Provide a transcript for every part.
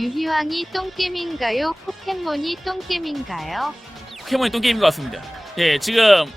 유희왕이 똥겜인가요? 포켓몬이 똥겜인가요? 포켓몬이 똥 게임인 것 같습니다. 예, 지금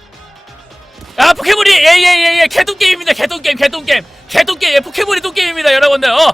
아 포켓몬이 예예예예 개똥 게임입니다. 개똥 게임, 개똥 게임, 개똥 게임, 예, 포켓몬이 똥 게임입니다, 여러분들. 어.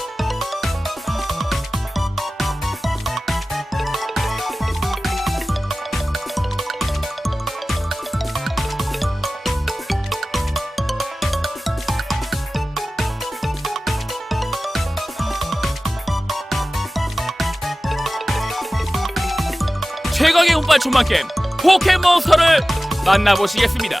운빨 천만 게임 포켓몬스터를 만나보시겠습니다.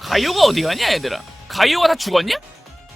가이오가 어디 가냐 얘들아? 가이오가 다 죽었냐?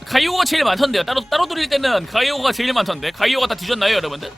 가이오가 제일 많던데요. 따로 따로 돌릴 때는 가이오가 제일 많던데. 가이오가 다 뒤졌나요, 여러분들?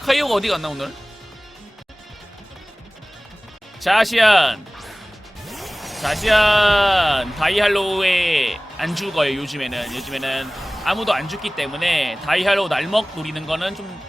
가이오가 어디 갔나 오늘? 자시안, 자시안, 다이할로우에 안 죽어요. 요즘에는 요즘에는 아무도 안 죽기 때문에 다이할로우 날먹 노리는 거는 좀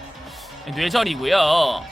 뇌절이고요.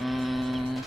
음,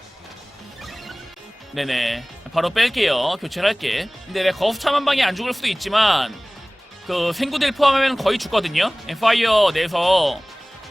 네네. 바로 뺄게요. 교체를 할게. 근데 내가 거수참 한 방에 안 죽을 수도 있지만 그 생구들 포함하면 거의 죽거든요. 파이어 내서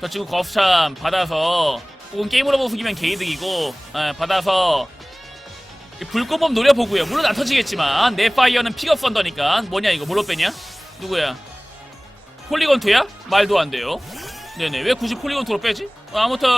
저 친구 거수참 받아서 혹은 게임으로 부수기면 개이득이고 예, 받아서 불꽃범 노려보고요. 물론 안 터지겠지만 내 파이어는 픽업 썬더니까 뭐냐 이거 뭘로 빼냐? 누구야? 폴리건 2야? 말도 안 돼요. 네네 왜 굳이 폴리건 2로 빼지? 어, 아무튼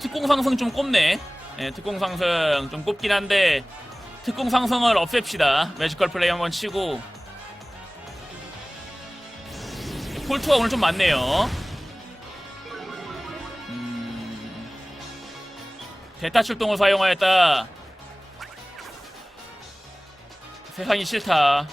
특공 상승 좀 꼽네. 예, 특공 상승 좀 꼽긴 한데 특공 상승을 없앱시다. 매지컬 플레이 한번 치고 폴투가 오늘 좀 많네요. 음... 대타 출동을 사용하였다. 세상이 싫다.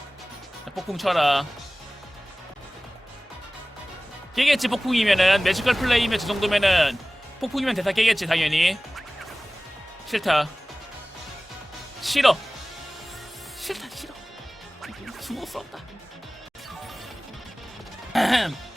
폭풍 쳐라. 깨겠지 폭풍이면은 매지컬 플레이면 저 정도면은 폭풍이면 대타 깨겠지 당연히. 싫다. 싫어. 싫다 싫어. 숨어 수 없다.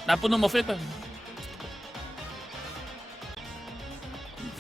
나쁜 놈뭐 쓸 거야.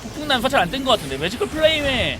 폭풍난 사실 안 뜬 것 같은데 매지컬 플레임에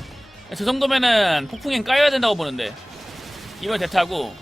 저 정도면은 폭풍엔 까여야 된다고 보는데 이번 대타고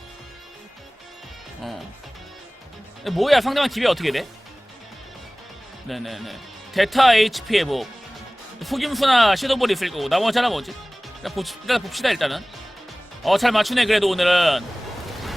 뭐야 상대방 기회 어떻게 돼? 네네네. 대타 HP 회복 속임수나 시도볼 있을 거고 나머지 하나 뭐지? 일단, 보, 일단 봅시다 일단은. 어 잘 맞추네 그래도 오늘은.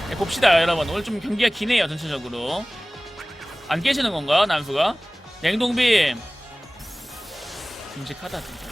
네, 봅시다 여러분. 오늘 좀 경기가 기네요 전체적으로. 안 깨지는 건가 남수가? 냉동빔. 끔찍하다 진짜.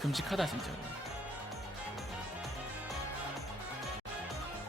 끔찍하다 진짜.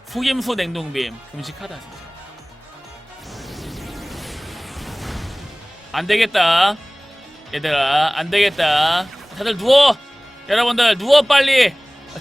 속임수 냉동빔. 끔찍하다 진짜 안 되겠다. 얘들아 안 되겠다. 다들 누워. 여러분들 누워 빨리.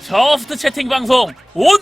저스트 채팅 방송 온!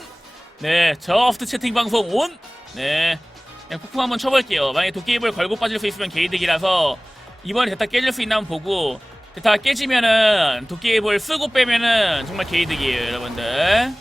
네 저스트 채팅 방송 온! 네. 그냥 폭풍 한번 쳐볼게요. 만약에 도깨비를 걸고 빠질 수 있으면 게이득이라서 이번에 대타 깨질 수 있나 한번 보고 대타 깨지면은 도깨비를 쓰고 빼면은 정말 게이득이에요 여러분들.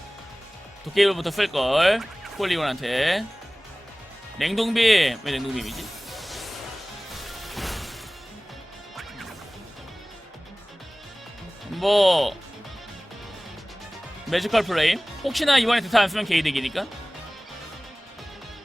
도깨비부터 쓸걸 폴리곤한테. 냉동빔. 왜 냉동빔이지? 뭐 매지컬 플레임 혹시나 이번에 대타 안 쓰면 개이득이니까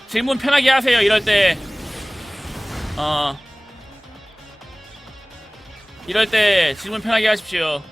질문 편하게 하세요 이럴 때 어. 이럴 때 질문 편하게 하십시오.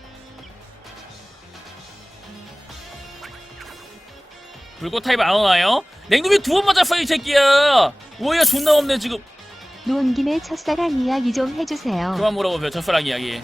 불꽃 타입 안 오나요? 냉동비 두번 맞았어 이 새끼야. 오히려 존나 없네 지금. 노은 김에 첫사랑 이야기 좀 해주세요. 그만 물어보세요 첫사랑 이야기.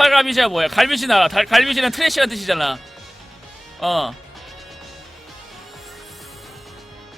스타갈비지야 뭐야? 갈비지 나라. 달- 갈비지는 트래시란 뜻이잖아. 어.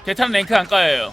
대타는 랭크 안 까요.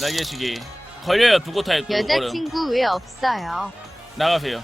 날개치기 걸려요 얼음. 여자친구 왜 없어요? 나가세요.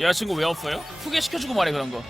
여자친구 왜 없어요? 소개시켜주고 말해 그런 거.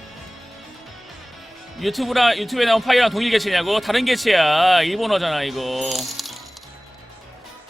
유튜브랑 유튜브에 나온 파일이랑 동일 개체냐고? 다른 개체야. 일본어잖아 이거.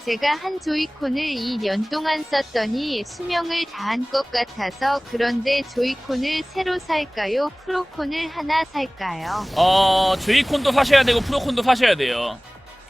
제가 한 조이콘을 2년 동안 썼더니 수명을 다한 것 같아서 그런데 조이콘을 새로 살까요? 프로콘을 하나 살까요? 어 조이콘도 사셔야 되고 프로콘도 사셔야 돼요.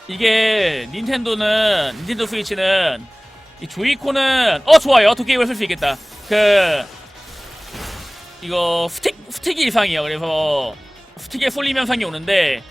이게 닌텐도는 닌텐도 스위치는 이 조이콘은 어 좋아요. 도게임을 쓸 수 있겠다. 그 이거 스틱 스틱이 이상이에요. 그래서 스틱에 쏠림 현상이 오는데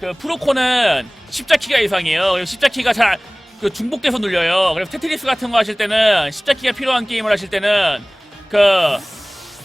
그 프로콘은 십자키가 이상이에요. 그래서 십자키가 잘 그 중복돼서 눌려요. 그래서 테트리스 같은 거 하실 때는 십자키가 필요한 게임을 하실 때는 그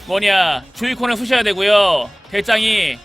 뭐냐 조이콘을 쓰셔야 되고요. 대장이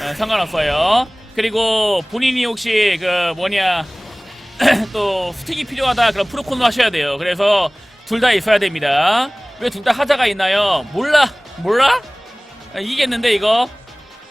어, 상관없어요. 그리고 본인이 혹시 그 뭐냐 또 스틱이 필요하다 그럼 프로콘을 하셔야 돼요. 그래서 둘 다 있어야 됩니다. 왜 둘 다 하자가 있나요? 몰라 몰라? 아, 이기겠는데 이거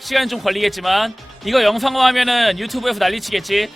시간 좀 걸리겠지만 이거 영상화하면은 유튜브에서 난리치겠지.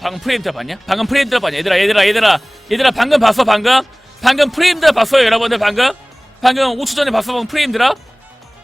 방금 프레임 들 봤냐? 방금 프레임 들 봤냐? 얘들아 얘들아 얘들아 얘들아 방금 봤어 방금? 방금 프레임 들 봤어요 여러분들 방금? 방금 5초 전에 봤어 방금 프레임 들아?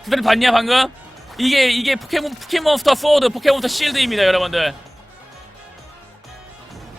그들 봤냐 방금? 이게 이게 포켓몬 포켓몬스터 소드 포켓몬스터 실드입니다 여러분들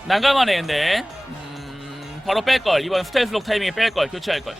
난감하네 근데 음, 바로 뺄걸 이번 스텔스 록 타이밍에 뺄걸 교체할걸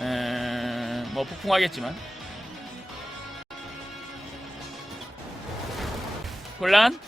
에... 뭐 폭풍하겠지만 곤란?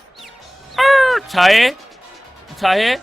아, 자해? 자해?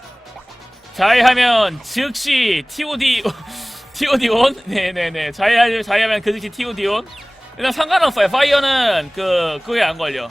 자해하면 즉시 TOD TOD 온 네네네. 자해하 자해하면 그 즉시 TOD 온 일단 상관없어요. 파이어는 그 그게 안 걸려.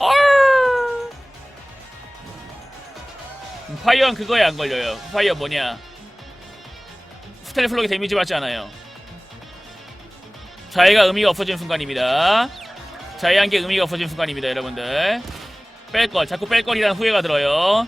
아! 음, 파이어는 그거에 안 걸려요. 파이어 뭐냐? 스텔 플록이 데미지 받지 않아요. 자해가 의미가 없어진 순간입니다 자해한 게 의미가 없어진 순간입니다 여러분들. 뺄 걸 자꾸 뺄 걸이라는 후회가 들어요.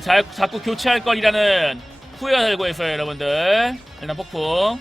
자, 자꾸 교체할 걸이라는 후회가 들고 있어요 여러분들. 일단 폭풍.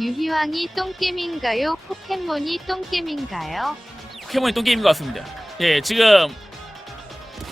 유희왕이 똥겜인가요? 포켓몬이 똥겜인가요? 포켓몬이 똥게임인 것 같습니다. 예 지금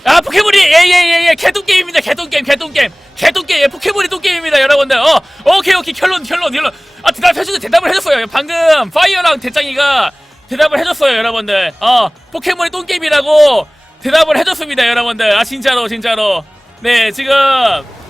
아 포켓몬이 예예 예 예. 개똥 게임입니다. 개똥 게임 개똥 게임. 개똥 게임 예, 포켓몬이 똥 게임입니다 여러분들. 어 오케이 오케이. 결론 결론 결론. 아 대답해주는 대답을 해줬어요. 방금 파이어랑 대짱이가 대답을 해줬어요 여러분들. 어 포켓몬이 똥 게임이라고 대답을 해줬습니다 여러분들. 아 진짜로 진짜로. 네 지금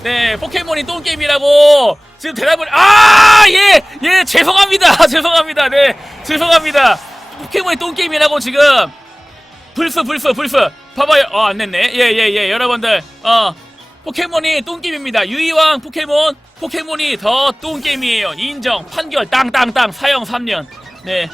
네 포켓몬이 똥 게임이라고 지금 대답을 아예예 죄송합니다. 죄송합니다. 네 죄송합니다. 포켓몬이 똥 게임이라고 지금. 불스 불스 불스 봐봐요. 어 안 냈네. 예 예 예. 여러분들 어 포켓몬이 똥게임입니다. 유이왕 포켓몬 포켓몬이 더 똥게임이에요. 인정 판결 땅땅땅. 사형 3년. 네.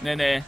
네네.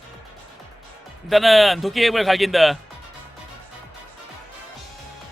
일단은 도깨비을 갈긴다.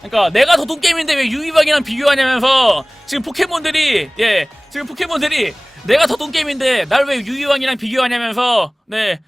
그러니까 내가 더 똥게임인데 왜 유이왕이랑 비교하냐면서 지금 포켓몬들이 예 지금 포켓몬들이 내가 더 똥게임인데 날 왜 유이왕이랑 비교하냐면서 네.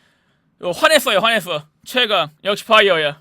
이거 화냈어요 화냈어 최강. 역시 파이어야.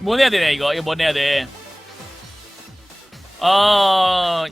뭐 내야 되냐 이거? 이거 뭐 내야 돼? 어...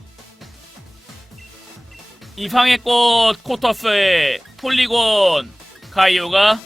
이상의 꽃 코터스의 폴리곤 가이오가?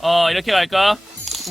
어 이렇게 갈까?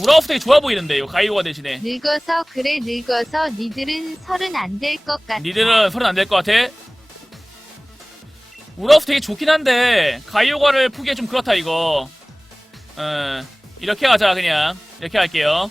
우라우스 되게 좋아 보이는데 요 가이오가 대신에. 늙어서 그래 늙어서 니들은 서른 안 될 것 같아. 니들은 서른 안 될 것 같아? 우라우스 되게 좋긴 한데 가이오가를 푸기에 좀 그렇다 이거. 어, 이렇게 가자 그냥 이렇게 할게요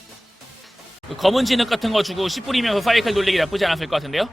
그 검은 진흙 같은 거 주고 씨 뿌리면서 사이클 돌리기 나쁘지 않았을 것 같은데요?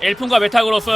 엘픈과 메타그로스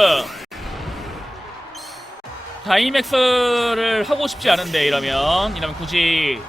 다이맥스를 하고 싶지 않은데 이러면 이러면 굳이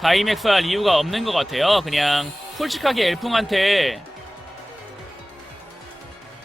다이맥스 할 이유가 없는 것 같아요. 그냥 솔직하게 엘풍한테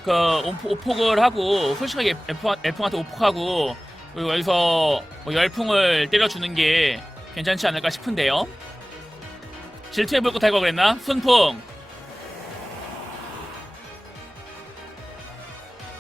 그 오폭을 하고 솔직하게 엘풍, 엘풍한테 오폭하고 그리고 여기서 뭐 열풍을 때려주는 게 괜찮지 않을까 싶은데요. 질투해볼 것 할거 그랬나? 순풍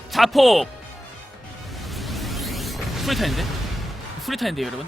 자폭 프리타인데? 프리타인데요 여러분?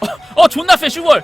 어, 어 존나 세 슈월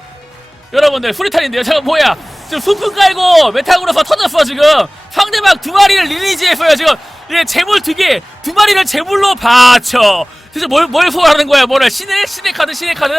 여러분들 프리타인데요 잠깐 뭐야 지금 순풍 깔고 메타그로서 터졌어 지금 상대방 두 마리를 리리즈했어요 지금 예 재물 두 개 두 마리를 재물로 받쳐 대체 뭘, 뭘 소화하는 거야 뭐를 신의? 신의 카드 신의 카드?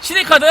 신의 카드?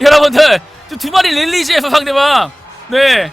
여러분들 두 마리 릴리즈해서 상대방. 네.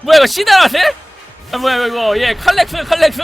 뭐야 이거 시다라세? 아 뭐야 이거 예 칼렉스 칼렉스?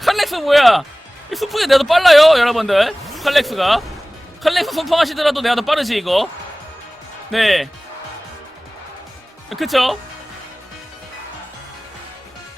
칼렉스 뭐야? 이 순풍이 내가 더 빨라요 여러분들. 칼렉스가. 칼렉스 순풍 하시더라도 내가 더 빠르지 이거. 네. 그쵸?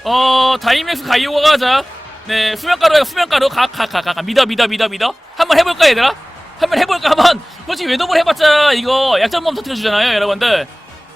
어 다이맥스 가이오가 가자. 네 수면가루 수면가루. 가가 가 가. 믿어 믿어 믿어 믿어. 한번 해볼까 얘들아 한번 해볼까? 한번. 솔직히 외도볼 해봤자 이거 약점범 터트려주잖아요 여러분들.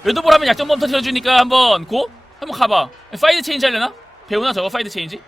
외도볼 하면 약점범 터트려주니까 한번 고? 한번 가봐. 사이드 체인지 하려나? 배우나 저거 사이드 체인지?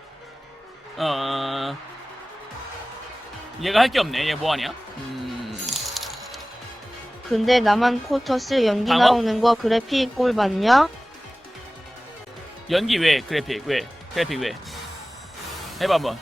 어. 얘가 할 게 없네. 얘 뭐하냐? 음. 근데 나만 코터스 연기 방어? 나오는 거 그래픽 꼴 봤냐? 연기 왜? 그래픽 왜? 그래픽 왜? 해봐 한번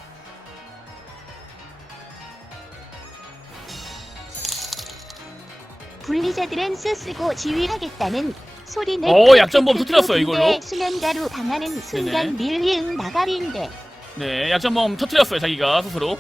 분리자들은 스쓰고 지휘하겠다는 소리는 어, 약점범 터뜨렸어요, 이걸로. 수면가루 당하는 순간 밀리응 나가리인데 네, 약점범 터트렸어요, 자기가 스스로.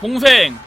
공생.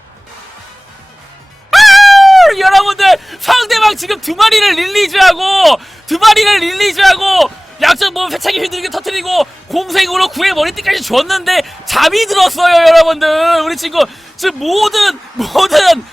아! 여러분들, 상대방 지금 두 마리를 릴리즈하고, 두 마리를 릴리즈하고, 약점범 세차게 휘두르게 터트리고, 공생으로 구의 머리띠까지 줬는데, 잠이 들었어요, 여러분들. 우리 친구, 지금 모든, 모든,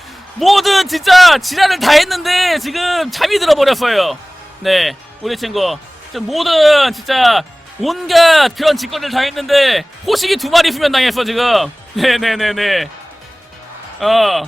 모든 진짜 지랄을 다 했는데, 지금 잠이 들어버렸어요. 네, 우리 친구. 모든, 진짜, 온갖 그런 짓거리를 다 했는데 호식이 두 마리 수면 당했어 지금. 네네네네. 어.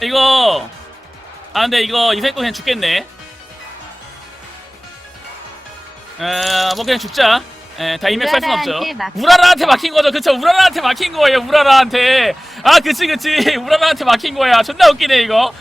이거. 아 근데 이거 이색 거 그냥 죽겠네. 어뭐 그냥 죽자 에, 다 이맥 살 순 없죠 우라라한테 막힌 거죠 그쵸 우라라한테 막힌 거예요 우라라한테 아 그치 그치 우라라한테 막힌 거야 존나 웃기네 이거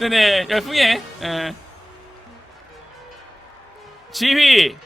네네 열풍해 에. 지휘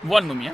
뭐하는 놈이야?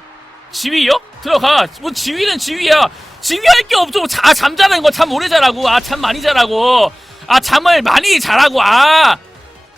지휘요? 들어가. 뭐 지휘는 지휘야. 지휘할 게 없죠. 자, 잠 자는 거 잠 오래 자라고. 아, 잠 많이 자라고. 아, 잠을 많이 자라고. 아.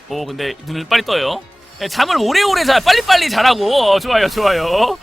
오, 근데 눈을 빨리 떠요. 네, 잠을 오래오래 자. 빨리빨리 자라고. 어, 좋아요, 좋아요.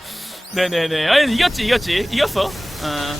네네네. 아니, 이겼지, 이겼지. 이겼어. 어.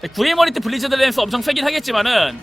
네, 구의 머리 때 블리자드 랜스 엄청 세긴 하겠지만은.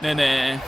네네.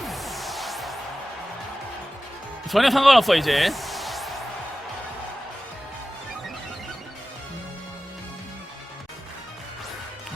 전혀 상관없어, 이제.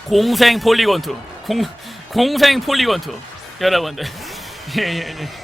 공생 폴리곤 2. 공 공생 폴리곤 2. 여러분들. 예, 예, 예.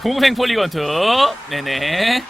공생 폴리곤 2. 네네.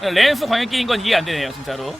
랜스 광역 끼인 건 이해 안 되네요, 진짜로.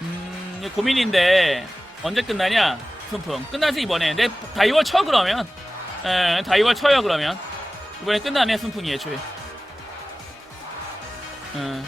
음, 고민인데 언제 끝나냐? 순풍. 끝나지 이번에. 내 다이월 쳐 그러면. 예, 다이월 쳐요 그러면. 이번에 끝나네 순풍이 애초에. 음.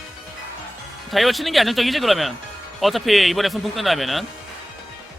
다이어 치는 게 안정적이지 그러면 어차피 이번에 순풍 끝나면은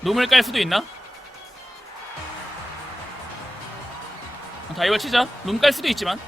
놈을 깔 수도 있나? 다이어 치자. 놈깔 수도 있지만.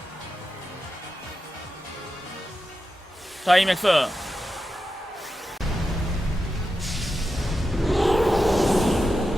다이맥스.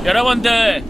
여러분들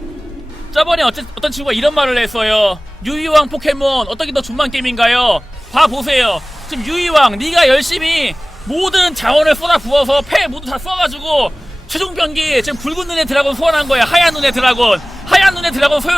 저번에 어째, 어떤 친구가 이런 말을 했어요. 유이왕 포켓몬 어떻게 더 존만 게임인가요? 봐보세요. 지금 유이왕 네가 열심히 모든 자원을 쏟아 부어서 패 모두 다 써가지고 최종 병기 지금 붉은 눈의 드라곤 소환한 거야. 하얀 눈의 드라곤. 하얀 눈의 드라곤 소,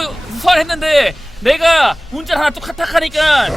소환했는데 내가 운전 하나 뚝 하니까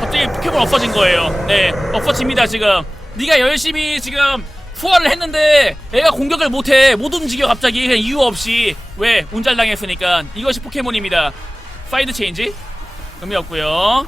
갑자기 포켓몬 없어진 거예요. 네 없어집니다 지금. 네가 열심히 지금 소환을 했는데 애가 공격을 못해 못 움직여 갑자기. 그냥 이유 없이 왜 운잘 당했으니까. 이것이 포켓몬입니다. 사이드 체인지? 의미 없고요.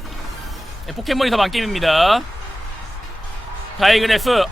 네, 포켓몬이 더 다이그레스 어,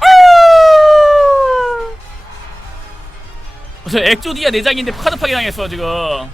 저 엑조디아 내장인데 카드 파괴 당했어 지금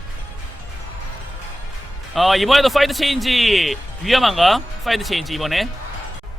어 이번에도 사이드 체인지 위험한가? 사이드 체인지 이번에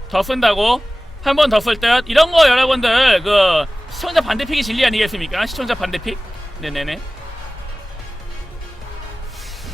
더 쓴다고? 한 번 더 쓸 듯? 이런 거 여러분들 그 시청자 반대픽이 진리 아니겠습니까? 시청자 반대픽? 네네네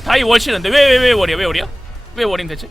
다이 월 치는데 왜 왜 왜 월이야 왜 월이야? 왜 월인 대체?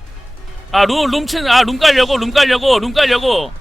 아룸 룸친 아룸 깔려고 룸 깔려고 룸 깔려고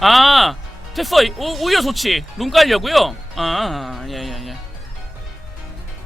아 됐어 오, 오히려 좋지 룸 깔려고요 아예예예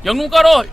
영룸 깔어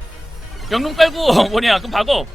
영룸 깔고 뭐냐 그럼 박어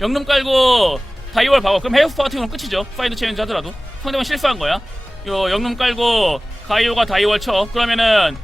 영룸 깔고 다이월 박어 그럼 같은 경우는 끝이죠. 사이드 체인지 하더라도. 상대방 실수한 거야. 요 영룸 깔고 가이오가 다이월 쳐. 그러면은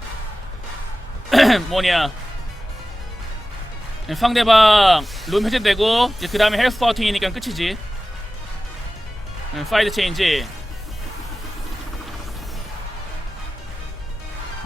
뭐냐. 상대방 룸 해제되고 이제 그 다음에 헬스 파워팅이니까 끝이지. 음, 사이드 체인지.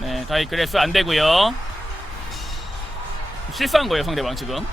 네 다이그레스 안되고요. 실수한 거예요 상대방 지금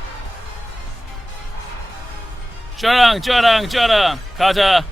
쭈아랑 쭈아랑 쭈아랑. 가자.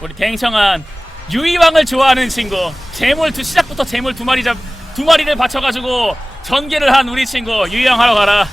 우리 댕청한 유이왕을 좋아하는 친구. 재물 두 시작부터 재물 두 마리 잡두 마리를 받쳐가지고 전개를 한 우리 친구. 유이왕 하러 가라.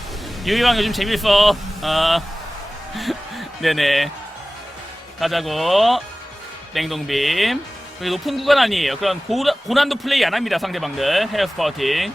유이왕 요즘 재밌어. 아. 네네. 가자고. 냉동빔. 여기 높은 구간 아니에요. 그런 고, 고난도 플레이 안 합니다 상대방들. 헤어 스파우팅.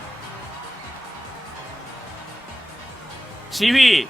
지휘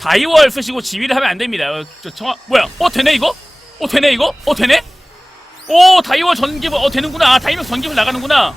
다이월 쓰시고 지휘를 하면 안 됩니다. 어, 저, 저, 뭐야? 어, 되네, 이거? 어, 되네, 이거? 어, 되네? 오, 다이월 전기부, 어, 되는구나. 아, 다이맥 전기부 나가는구나.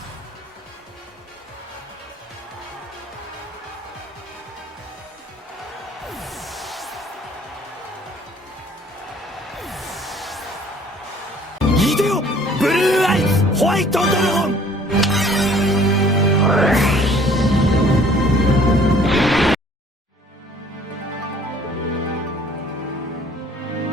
이데오 블루 아이스 호화이트 드래곤